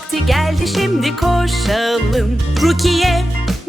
vakti geldi şimdi koşalım. Rukiye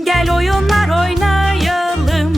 gel oyunlar oynayalım.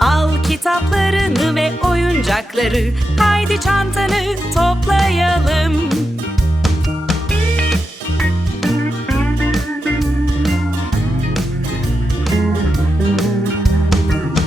Al kitaplarını ve oyuncakları Haydi çantanı toplayalım.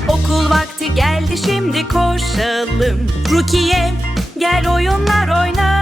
Okul vakti geldi şimdi koşalım. Rukiye gel oyunlar oynayalım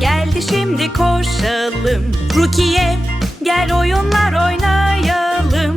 geldi şimdi koşalım. Rukiye gel oyunlar oynayalım.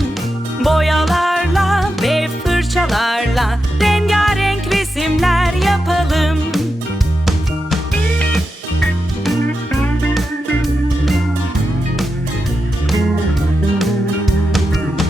Boyalarla ve fırçalarla Rengarenk resimler yapalım.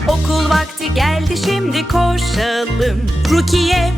Okul vakti geldi şimdi koşalım. Rukiye